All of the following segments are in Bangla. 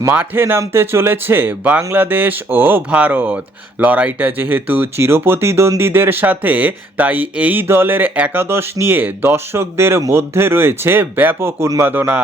মাঠে নামতে চলেছে বাংলাদেশ ও ভারত। লড়াইটা যেহেতু চিরপ্রতিদ্বন্দ্বীদের সাথে, তাই এই দলের একাদশ নিয়ে দর্শকদের মধ্যে রয়েছে ব্যাপক উন্মাদনা।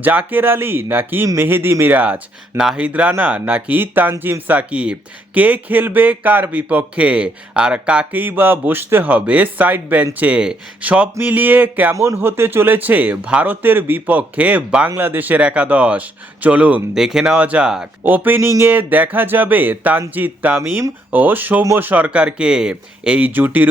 জাকের আলী নাকি মেহেদি মিরাজ, নাহিদ রানা নাকি তানজিম সাকিব, কে খেলবে কার বিপক্ষে, আর কাকেই বা বসতে হবে সাইড বেঞ্চে? সব মিলিয়ে কেমন হতে চলেছে ভারতের বিপক্ষে বাংলাদেশের একাদশ? চলুন দেখে নেওয়া যাক। ওপেনিংয়ে দেখা যাবে তানজিদ তামিম ও সৌম্য সরকারকে। এই জুটির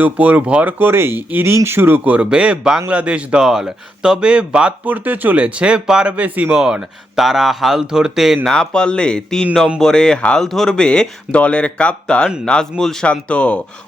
উপর ভর করেই ইনিংস শুরু করবে বাংলাদেশ দল। তবে বাদ পড়তে চলেছে পারবে সিমন তারা হাল ধরতে না পারলে তিন নম্বরে হাল ধরবে দলের কাপ্তান নাজমুল শান্ত।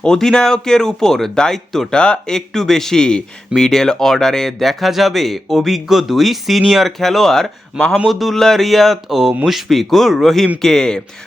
অধিনায়কের উপর দায়িত্বটা একটু বেশি। মিডল অর্ডারে দেখা যাবে অভিজ্ঞ দুই সিনিয়র খেলোয়াড় মাহমুদুল্লাহ রিয়াদ ও মুশফিকুর রহিমকে।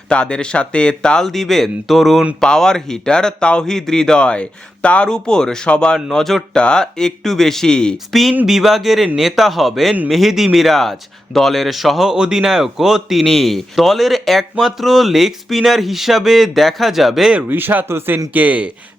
তাদের সাথে তাল দিবেন তরুণ পাওয়ার হিটার তাওহিদ হৃদয়। তার উপর সবার নজরটা একটু বেশি। স্পিন বিভাগের নেতা হবেন মেহেদি মিরাজ। দলের সহ অধিনায়কও তিনি। দলের একমাত্র লেগ স্পিনার হিসাবে দেখা যাবে রিশাদ হোসেনকে।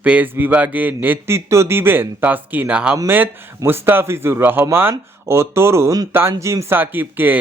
পেস বিভাগে নেতৃত্ব দিবেন তাসকিন আহমেদ, মুস্তাফিজুর রহমান ও তরুণ তানজিম সাকিবকে।